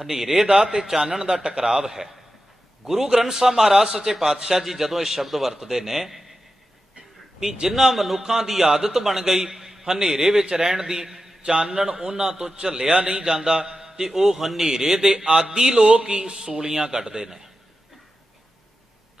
ਹਨੇਰੇ ਦਾ ਤੇ ਚਾਨਣ ਦਾ ਟਕਰਾਵ ਹੈ। ਗੁਰੂ ਗ੍ਰੰਥ ਸਾਹਿਬ ਮਹਾਰਾਜ ਸੱਚੇ ਪਾਤਸ਼ਾਹ ਜੀ ਜਦੋਂ ਇਹ ਸ਼ਬਦ ਵਰਤਦੇ ਨੇ ਵੀ ਜਿਨ੍ਹਾਂ ਮਨੁੱਖਾਂ ਦੀ ਆਦਤ ਬਣ ਗਈ ਹਨੇਰੇ ਵਿੱਚ ਰਹਿਣ ਦੀ, ਚਾਨਣ ਉਹਨਾਂ ਤੋਂ ਝੱਲਿਆ ਨਹੀਂ ਜਾਂਦਾ ਤੇ ਉਹ ਹਨੇਰੇ ਦੇ ਆਦੀ ਲੋਕ ਹੀ ਸੂਲੀਆਂ ਕੱਢਦੇ ਨੇ,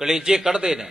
ਕਲੇਜੇ ਕੱਢਦੇ ਨੇ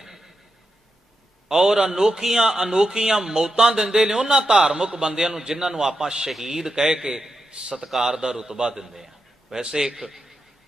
ਔਰ ਅਨੋਖੀਆਂ ਅਨੋਖੀਆਂ ਮੌਤਾਂ ਦਿੰਦੇ ਨੇ ਉਹਨਾਂ ਧਾਰਮਿਕ ਬੰਦਿਆਂ ਨੂੰ ਜਿਨ੍ਹਾਂ ਨੂੰ ਆਪਾਂ ਸ਼ਹੀਦ ਕਹਿ ਕੇ ਸਤਕਾਰ ਦਾ ਰਤਬਾ ਦਿੰਦੇ ਆ ਵੈਸੇ ਇੱਕ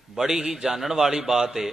ਬੜੀ ਹੀ ਜਾਣਨ ਵਾਲੀ ਬਾਤ ਹੈ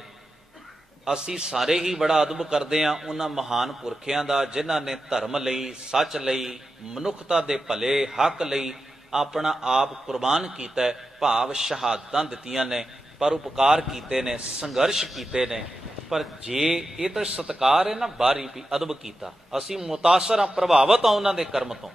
ਅਸੀਂ ਸਾਰੇ ਹੀ ਬੜਾ ਅਦਬ ਕਰਦੇ ਆ ਉਹਨਾਂ ਮਹਾਨ ਪੁਰਖਿਆਂ ਦਾ, ਜਿਨ੍ਹਾਂ ਨੇ ਧਰਮ ਲਈ, ਸੱਚ ਲਈ, ਮਨੁੱਖਤਾ ਦੇ ਭਲੇ ਹੱਕ ਲਈ ਆਪਣਾ ਆਪ ਕੁਰਬਾਨ ਕੀਤਾ ਹੈ, ਭਾਵ ਸ਼ਹਾਦਤਾਂ ਦਿੱਤੀਆਂ ਨੇ, ਪਰ ਉਪਕਾਰ ਕੀਤੇ ਨੇ, ਸੰਘਰਸ਼ ਕੀਤੇ ਨੇ। ਪਰ ਜੇ ਇਹ ਤਾਂ ਸਤਕਾਰ ਹੈ ਨਾ, ਬਾਰੀ ਵੀ ਅਦਬ ਕੀਤਾ। ਅਸੀਂ ਮੁਤਾਸਰ ਆ, ਪ੍ਰਭਾਵਿਤ ਆ ਉਹਨਾਂ ਦੇ ਕਰਮ ਤੋਂ।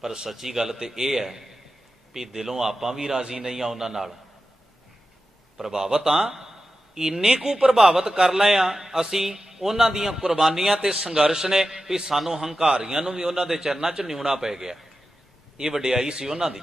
ਪਰ ਸੱਚੀ ਗੱਲ ਤੇ ਇਹ ਹੈ ਵੀ ਦਿਲੋਂ ਆਪਾਂ ਵੀ ਰਾਜ਼ੀ ਨਹੀਂ ਆ ਉਹਨਾਂ ਨਾਲ। ਪ੍ਰਭਾਵਿਤ ਆ ਇੰਨੇ ਕੁ ਪ੍ਰਭਾਵਿਤ ਕਰ ਲਏ ਆ, ਅਸੀਂ ਉਹਨਾਂ ਦੀਆਂ ਕੁਰਬਾਨੀਆਂ ਤੇ ਸੰਘਰਸ਼ ਨੇ ਵੀ ਸਾਨੂੰ ਹੰਕਾਰੀਆਂ ਨੂੰ ਵੀ ਉਹਨਾਂ ਦੇ ਚਰਨਾਂ 'ਚ ਨਿਉਣਾ ਪੈ ਗਿਆ। ਇਹ ਵਡਿਆਈ ਸੀ ਉਹਨਾਂ ਦੀ।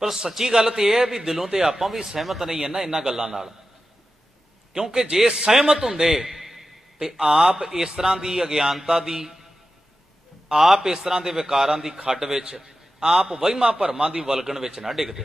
ਪਰ ਸੱਚੀ ਗੱਲ ਤੇ ਇਹ ਹੈ ਵੀ ਦਿਲੋਂ ਤੇ ਆਪਾਂ ਵੀ ਸਹਿਮਤ ਨਹੀਂ ਹੈ ਨਾ ਇਹਨਾਂ ਗੱਲਾਂ ਨਾਲ। ਕਿਉਂਕਿ ਜੇ ਸਹਿਮਤ ਹੁੰਦੇ ਤੇ ਆਪ ਇਸ ਤਰ੍ਹਾਂ ਦੀ ਅਗਿਆਨਤਾ ਦੀ ਆਪ ਇਸ ਤਰ੍ਹਾਂ ਦੇ ਵਿਕਾਰਾਂ ਦੀ ਖੱਡ ਵਿੱਚ ਆਪ ਵਹਿਮਾ ਭਰਮਾਂ ਦੀ ਵਲਗਣ ਵਿੱਚ ਨਾ ਡਿੱਗਦੇ।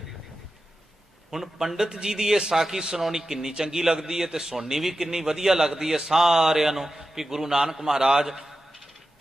ਹੁਣ ਪੰਡਤ ਜੀ ਦੀ ਇਹ ਸਾਖੀ ਸੁਣਾਉਣੀ ਕਿੰਨੀ ਚੰਗੀ ਲੱਗਦੀ ਹੈ ਤੇ ਸੁਣਨੀ ਵੀ ਕਿੰਨੀ ਵਧੀਆ ਲੱਗਦੀ ਹੈ ਸਾਰਿਆਂ ਨੂੰ ਕਿ ਗੁਰੂ ਨਾਨਕ ਮਹਾਰਾਜ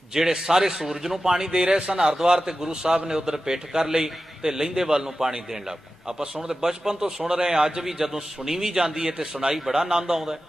ਜਿਹੜੇ ਸਾਰੇ ਸੂਰਜ ਨੂੰ ਪਾਣੀ ਦੇ ਰਹੇ ਸਨ, ਹਰਦੁਆਰ ਤੇ ਗੁਰੂ ਸਾਹਿਬ ਨੇ ਉਧਰ ਪੇਠ ਕਰ ਲਈ ਤੇ ਲੈਂਦੇ ਵੱਲ ਨੂੰ ਪਾਣੀ ਦੇਣ ਲੱਗ ਪਏ। ਆਪਾਂ ਸੁਣਦੇ, ਬਚਪਨ ਤੋਂ ਸੁਣ ਰਹੇ ਹਾਂ, ਅੱਜ ਵੀ ਜਦੋਂ ਸੁਣੀ ਵੀ ਜਾਂਦੀ ਹੈ ਤੇ ਸੁਣਾਈ ਬੜਾ ਆਨੰਦ ਆਉਂਦਾ ਹੈ।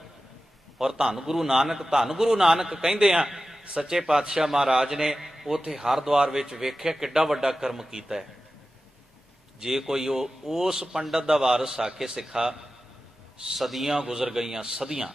ਔਰ ਧੰਨ ਗੁਰੂ ਨਾਨਕ, ਧੰਨ ਗੁਰੂ ਨਾਨਕ ਕਹਿੰਦੇ ਆ ਸੱਚੇ ਪਾਤਸ਼ਾਹ ਮਹਾਰਾਜ ਨੇ ਉਥੇ ਹਰਦੁਆਰ ਵਿੱਚ ਵੇਖਿਆ ਕਿੱਡਾ ਵੱਡਾ ਕਰਮ ਕੀਤਾ ਹੈ। ਜੇ ਕੋਈ ਉਹ, ਉਸ ਪੰਡਤ ਦਾ ਵਾਰਸ ਆ ਕੇ ਸਿੱਖਾ, ਸਦੀਆਂ ਗੁਜ਼ਰ ਗਈਆਂ, ਸਦੀਆਂ।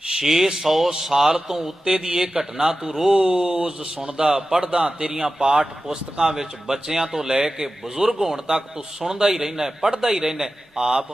600 ਸਾਲ ਤੋਂ ਉੱਤੇ ਦੀ ਇਹ ਘਟਨਾ ਤੂੰ ਰੋਜ਼ ਸੁਣਦਾ ਪੜਦਾ ਤੇਰੀਆਂ ਪਾਠ ਪੁਸਤਕਾਂ ਵਿੱਚ ਬੱਚਿਆਂ ਤੋਂ ਲੈ ਕੇ ਬਜ਼ੁਰਗ ਹੋਣ ਤੱਕ ਤੂੰ ਸੁਣਦਾ ਹੀ ਰਹਿਣਾ ਪੜਦਾ ਹੀ ਰਹਿਣਾ ਆਪ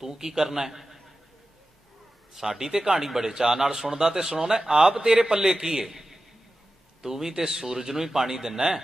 ਤੂੰ ਕੀ ਕਰਨਾ ਹੈ? ਸਾਡੀ ਤੇ ਕਹਾਣੀ ਬੜੇ ਚਾਹ ਨਾਲ ਸੁਣਦਾ ਤੇ ਸੁਣਾਉਣਾ ਆਪ ਤੇਰੇ ਪੱਲੇ ਕੀ ਏ? ਤੂੰ ਵੀ ਤੇ ਸੂਰਜ ਨੂੰ ਹੀ ਪਾਣੀ ਦਿੰਨਾ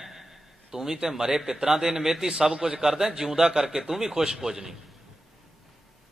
ਤੂੰ ਵੀ ਤੇ ਮਰੇ ਪਿਤਰਾਂ ਦੇ ਨਿਮੇਤੀ ਸਭ ਕੁਝ ਕਰਦਾ ਜਿਉਂਦਾ ਕਰਕੇ ਤੂੰ ਵੀ ਖੁਸ਼ ਕੁਝ ਨਹੀਂ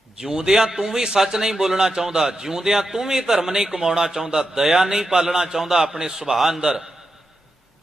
ਜਿਉਂਦਿਆਂ ਤੂੰ ਵੀ ਸੱਚ ਨਹੀਂ ਬੋਲਣਾ ਚਾਹੁੰਦਾ। ਜਿਉਂਦਿਆਂ ਤੂੰ ਵੀ ਧਰਮ ਨਹੀਂ ਕਮਾਉਣਾ ਚਾਹੁੰਦਾ। ਦਇਆ ਨਹੀਂ ਪਾਲਣਾ ਚਾਹੁੰਦਾ। ਆਪਣੇ ਸੁਭਾਅ ਅੰਦਰ,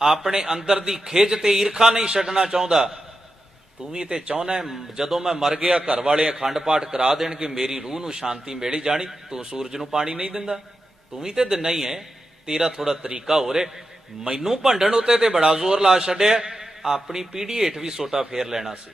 ਆਪਣੇ ਅੰਦਰ ਦੀ ਖਿਜ ਤੇ ਈਰਖਾ ਨਹੀਂ ਛੱਡਣਾ ਚਾਹੁੰਦਾ। ਤੂੰ ਵੀ ਤੇ ਚਾਹੁੰਦਾ ਜਦੋਂ ਮੈਂ ਮਰ ਗਿਆ ਘਰ ਵਾਲੇ ਅਖੰਡ ਪਾਠ ਕਰਾ ਦੇਣ ਕਿ ਮੇਰੀ ਰੂਹ ਨੂੰ ਸ਼ਾਂਤੀ ਮਿਲੀ ਜਾਣੀ, ਤੂੰ ਸੂਰਜ ਨੂੰ ਪਾਣੀ ਨਹੀਂ ਦਿੰਦਾ। ਤੂੰ ਵੀ ਤੇ ਦਿੰਨਾ ਹੀ ਹੈ, ਤੇਰਾ ਥੋੜਾ ਤਰੀਕਾ ਹੋ ਰੇ ਮੈਨੂੰ ਭੰਡਣ ਉੱਤੇ ਤੇ ਬੜਾ ਜ਼ੋਰ ਲਾ ਛੱਡਿਆ ਆਪਣੀ ਪੀੜੀ ਹੇਠ ਵੀ ਸੋਟਾ ਫੇਰ ਲੈਣਾ ਸੀ।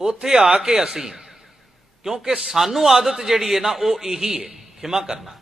ਉੱਥੇ ਆ ਕੇ ਅਸੀਂ, ਕਿਉਂਕਿ ਸਾਨੂੰ ਆਦਤ ਜਿਹੜੀ ਹੈ ਨਾ, ਉਹ ਇਹੀ ਹੈ ਖਿਮਾ ਕਰਨਾ।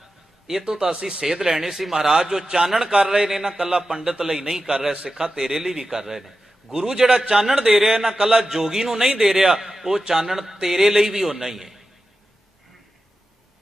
ਇਹ ਤੋਂ ਤਾਂ ਅਸੀਂ ਸੇਧ ਲੈਣੀ ਸੀ। ਮਹਾਰਾਜ ਜੋ ਚਾਨਣ ਕਰ ਰਹੇ ਨੇ ਨਾ ਕੱਲਾ ਪੰਡਤ ਲਈ ਨਹੀਂ ਕਰ ਰਹੇ, ਸਿੱਖਾ ਤੇਰੇ ਲਈ ਵੀ ਕਰ ਰਹੇ ਨੇ। ਗੁਰੂ ਜਿਹੜਾ ਚਾਨਣ ਦੇ ਰਿਹਾ ਨਾ ਕੱਲਾ ਜੋਗੀ ਨੂੰ ਨਹੀਂ ਦੇ ਰਿਹਾ, ਉਹ ਚਾਨਣ ਤੇਰੇ ਲਈ ਵੀ ਉਹਨਾਂ ਹੀ ਹੈ।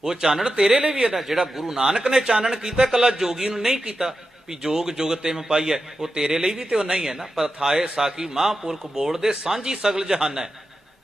ਉਹ ਚਾਨਣ ਤੇਰੇ ਲਈ ਵੀ ਹੈ ਨਾ ਜਿਹੜਾ ਗੁਰੂ ਨਾਨਕ ਨੇ ਚਾਨਣ ਕੀਤਾ, ਕੱਲਾ ਜੋਗੀ ਨੂੰ ਨਹੀਂ ਕੀਤਾ, ਵੀ ਜੋਗ ਜੁਗ ਤੇ ਪਾਈ ਹੈ, ਉਹ ਤੇਰੇ ਲਈ ਵੀ ਤੇ ਉਹ ਨਹੀਂ ਹੈ ਨਾ। ਪਰ ਥਾਏ ਸਾਕੀ ਮਹਾਂਪੁਰਖ ਬੋਲ ਦੇ ਸਾਂਝੀ ਸਗਲ ਜਹਾਨ ਹੈ।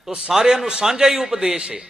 ਉਹ ਸਾਰਿਆਂ ਨੂੰ ਸਾਂਝਾ ਹੀ ਉਪਦੇਸ਼ ਹੈ।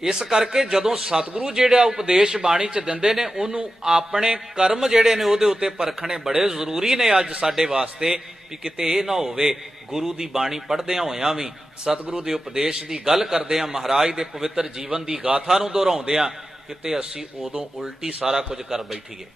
ਇਸ ਕਰਕੇ ਜਦੋਂ ਸਤਿਗੁਰੂ ਜਿਹੜਾ ਉਪਦੇਸ਼ ਬਾਣੀ ਚ ਦਿੰਦੇ ਨੇ, ਉਹਨੂੰ ਆਪਣੇ ਕਰਮ ਜਿਹੜੇ ਨੇ ਉਹਦੇ ਉੱਤੇ ਪਰਖਣੇ ਬੜੇ ਜ਼ਰੂਰੀ ਨੇ ਅੱਜ ਸਾਡੇ ਵਾਸਤੇ, ਵੀ ਕਿਤੇ ਇਹ ਨਾ ਹੋਵੇ, ਗੁਰੂ ਦੀ ਬਾਣੀ ਪੜ੍ਹਦਿਆਂ ਹੋਇਆਂ ਵੀ ਸਤਿਗੁਰੂ ਦੇ ਉਪਦੇਸ਼ ਦੀ ਗੱਲ ਕਰਦੇ ਆ, ਮਹਾਰਾਜ ਦੇ ਪਵਿੱਤਰ ਜੀਵਨ ਦੀ ਗਾਥਾ ਨੂੰ ਦੁਹਰਾਉਂਦੇ ਆ, ਕਿਤੇ ਅਸੀਂ ਉਦੋਂ ਉਲਟੀ ਸਾਰਾ ਕੁਝ ਕਰ ਬੈਠੀਏ।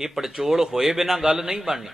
ਇਹ ਪੜਚੋਲ ਹੋਏ ਬਿਨਾ ਗੱਲ ਨਹੀਂ ਬਣਨੀ।